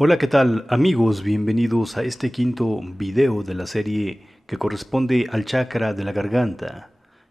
Hola, ¿qué tal amigos? Bienvenidos a este quinto video de la serie que corresponde al chakra de la garganta.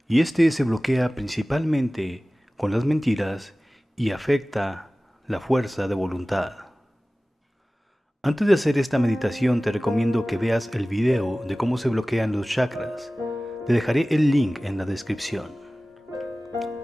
Y este se bloquea principalmente con las mentiras y afecta la fuerza de voluntad. Antes de hacer esta meditación te recomiendo que veas el video de cómo se bloquean los chakras. Te dejaré el link en la descripción.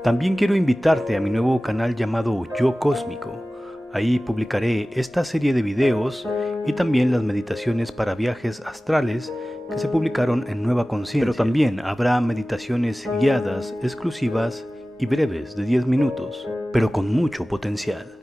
También quiero invitarte a mi nuevo canal llamado Yo Cósmico. Ahí publicaré esta serie de videos y también las meditaciones para viajes astrales que se publicaron en Nueva Conciencia. Pero también habrá meditaciones guiadas, exclusivas y breves de 10 minutos, pero con mucho potencial.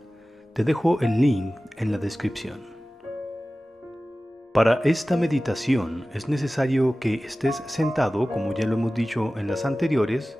Te dejo el link en la descripción. Para esta meditación es necesario que estés sentado, como ya lo hemos dicho en las anteriores,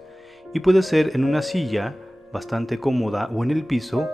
y puede ser en una silla bastante cómoda o en el piso,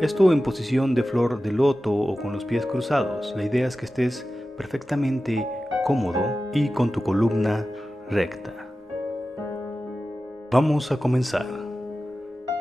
esto en posición de flor de loto o con los pies cruzados. La idea es que estés perfectamente cómodo y con tu columna recta. Vamos a comenzar.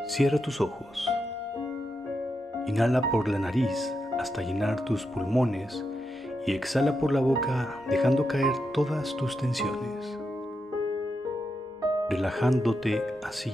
Cierra tus ojos. Inhala por la nariz hasta llenar tus pulmones y exhala por la boca dejando caer todas tus tensiones, relajándote así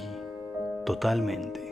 totalmente.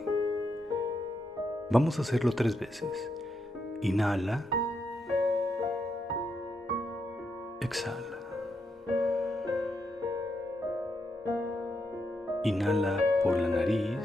Vamos a hacerlo tres veces. Inhala, exhala. Inhala por la nariz,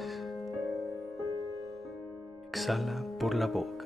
exhala por la boca.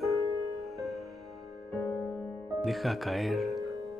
Deja caer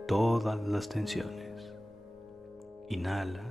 todas las tensiones. Inhala.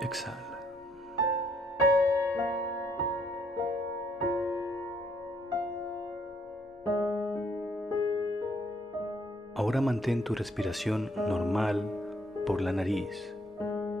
Exhala. Ahora mantén tu respiración normal por la nariz.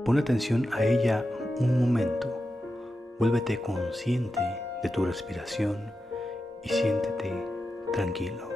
Pon atención a ella un momento. Vuélvete consciente de tu respiración y siéntete tranquilo.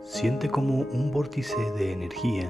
Siente como un vórtice de energía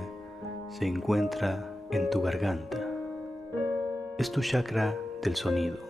se encuentra en tu garganta. Es tu chakra del sonido.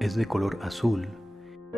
Es de color azul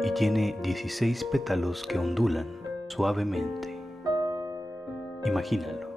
y tiene 16 pétalos que ondulan suavemente. Imagínalo.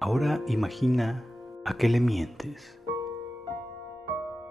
Ahora imagina a qué le mientes.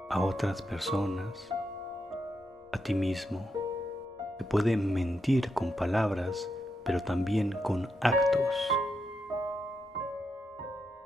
A otras personas, a ti mismo. Se puede mentir con palabras, pero también con actos.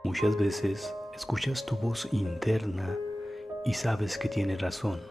Muchas veces escuchas tu voz interna y sabes que tiene razón,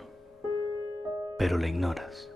pero la ignoras.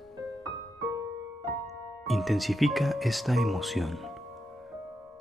Intensifica esta emoción,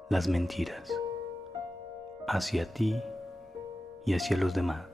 las mentiras hacia ti y hacia los demás.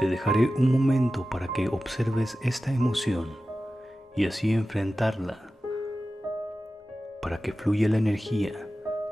Te dejaré un momento para que observes esta emoción y así enfrentarla, para que fluya la energía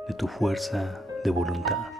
de tu fuerza de voluntad.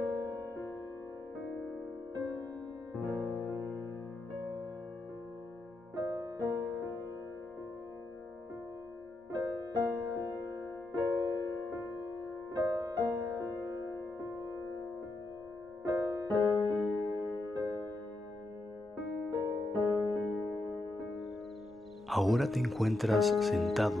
Ahora te encuentras sentado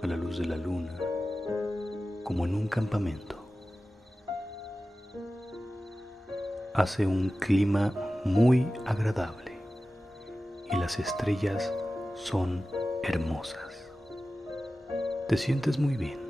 a la luz de la luna, como en un campamento. Hace un clima muy agradable y las estrellas son hermosas. Te sientes muy bien.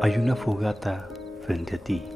Hay una fogata frente a ti.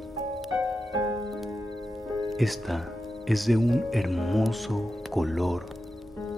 Esta es de un hermoso color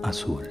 azul.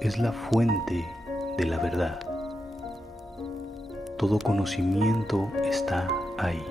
Es la fuente de la verdad. Todo conocimiento está ahí.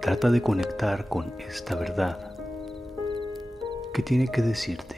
Trata de conectar con esta verdad. ¿Qué tiene que decirte?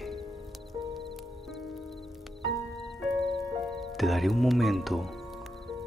Te daré un momento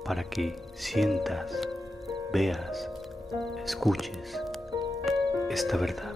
para que sientas, veas, escuches esta verdad.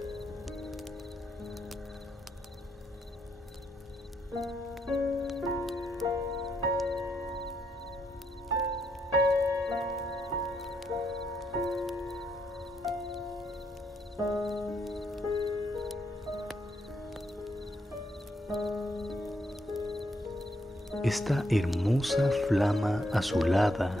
Esta hermosa flama azulada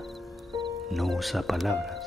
no usa palabras.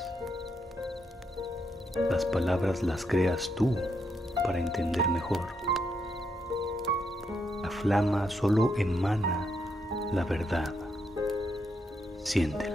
Las palabras las creas tú para entender mejor. La flama solo emana la verdad. Siéntela.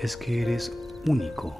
Es que eres único,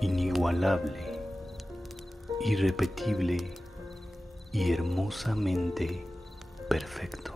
inigualable, irrepetible y hermosamente perfecto.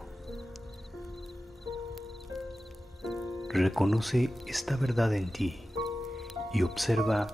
Reconoce esta verdad en ti y observa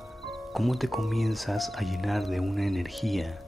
cómo te comienzas a llenar de una energía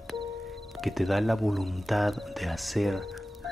que te da la voluntad de hacer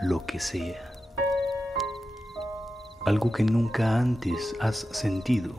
lo que sea algo que nunca antes has sentido.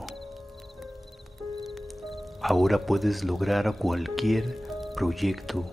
Ahora puedes lograr cualquier proyecto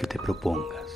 que te propongas.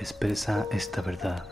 Expresa esta verdad.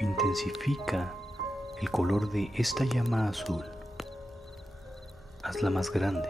Intensifica el color de esta llama azul. Hazla más grande,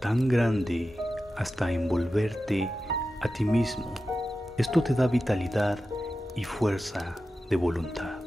tan grande hasta envolverte a ti mismo. Esto te da vitalidad y fuerza de voluntad.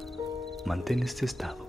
Mantén este estado.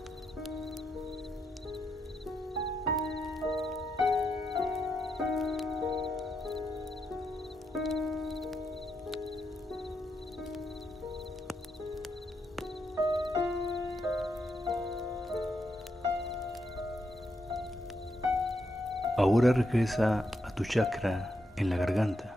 Ahora regresa a tu chakra en la garganta.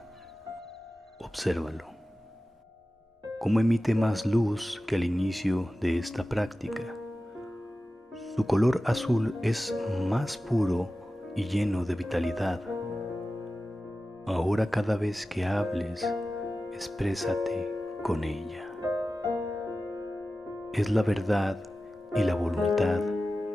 Obsérvalo. Cómo emite más luz que al inicio de esta práctica. Su color azul es más puro y lleno de vitalidad. Ahora cada vez que hables, exprésate con ella. Es la verdad y la voluntad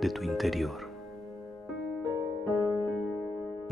de tu interior.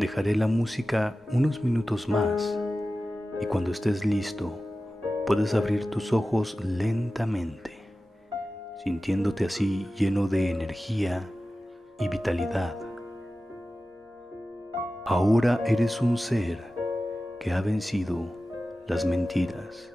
Dejaré la música unos minutos más y cuando estés listo puedes abrir tus ojos lentamente, sintiéndote así lleno de energía y vitalidad. Ahora eres un ser que ha vencido las mentiras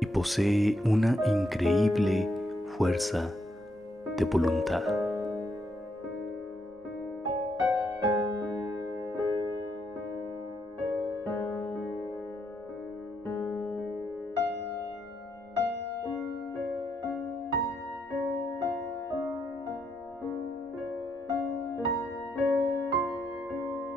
y posee una increíble fuerza de voluntad.